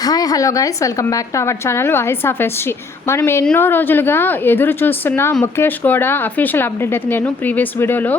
Hi hello guys. Welcome back to our channel voice of SG. మనం ఎన్నో రోజులుగా ఎదురు చూస్తున్న ముఖేష్ గౌడ అఫీషియల్ అప్డేట్ అయితే నేను ప్రీవియస్ వీడియోలో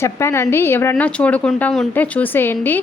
చెప్పానండి. ఎవరన్నా చూడకుండా ఉంటే చూసేయండి.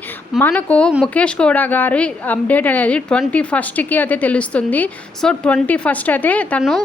మనకు ముఖేష్ గౌడ గారి అప్డేట్ అనేది ట్వంటీ ఫస్ట్కి అయితే తెలుస్తుంది. సో ట్వంటీ ఫస్ట్ అయితే తను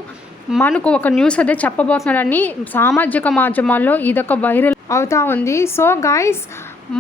మనకు ఒక న్యూస్ అయితే చెప్పబోతున్నాడని సామాజిక మాధ్యమాల్లో ఇదొక వైరల్ అవుతా ఉంది. సో గాయస్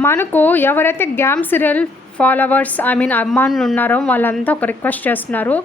మనకు ఎవరైతే గ్యామ్ సీరియల్ ఫాలోవర్స్ ఐ మీన్ అభిమానులు ఉన్నారో వాళ్ళంతా ఒక రిక్వెస్ట్ చేస్తున్నారు.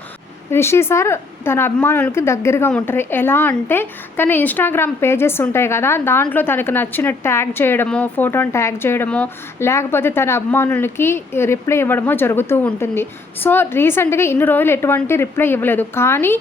రిషి సార్ తన అభిమానులకి దగ్గరగా ఉంటారు. ఎలా అంటే తన ఇన్స్టాగ్రామ్ పేజెస్ ఉంటాయి కదా దాంట్లో తనకు నచ్చిన ట్యాగ్ చేయడమో ఫోటోని ట్యాగ్ చేయడమో లేకపోతే తన అభిమానులకి రిప్లై ఇవ్వడమో జరుగుతూ ఉంటుంది. సో రీసెంట్గా ఇన్ని రోజులు ఎటువంటి రిప్లై ఇవ్వలేదు. కానీ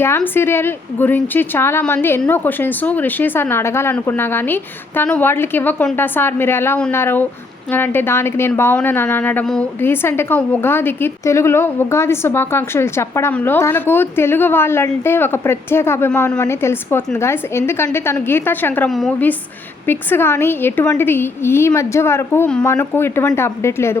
గ్యామ్ సీరియల్ గురించి చాలామంది ఎన్నో క్వశ్చన్స్ రిషి సార్ని అడగాలనుకున్నా కానీ తను వాళ్ళకి ఇవ్వకుండా సార్ మీరు ఎలా ఉన్నారు? అని అంటే దానికి నేను బాగున్నాను అని అనడము. రీసెంట్గా ఉగాదికి తెలుగులో ఉగాది శుభాకాంక్షలు చెప్పడంలో తనకు తెలుగు వాళ్ళంటే ఒక ప్రత్యేక అభిమానం అని తెలిసిపోతుంది గాయస్ ఎందుకంటే తను గీతా శంకరం మూవీస్ పిక్స్ కానీ ఎటువంటిది ఈ మధ్య వరకు మనకు ఎటువంటి అప్డేట్ లేదు.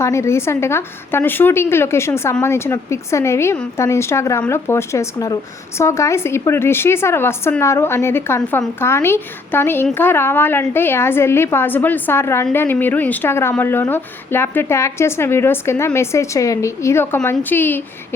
కానీ రీసెంట్గా తన షూటింగ్ లొకేషన్కి సంబంధించిన పిక్స్ అనేవి తన ఇన్స్టాగ్రామ్లో పోస్ట్ చేసుకున్నారు. సో గాయస్ ఇప్పుడు రిషి సార్ వస్తున్నారు అనేది కన్ఫర్మ్ కానీ తను ఇంకా రావాలంటే యాజ్ ఎర్లీ పాసిబుల్ సార్ రండి అని మీరు ఇన్స్టాగ్రామ్లోనూ లేకపోతే ట్యాగ్ చేసిన వీడియోస్ కింద మెసేజ్ చేయండి. ఇది ఒక మంచి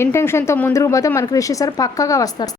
ఇంటెన్షన్తో ముందుకు పోతే మనకు రిషి సార్ పక్కగా వస్తారు.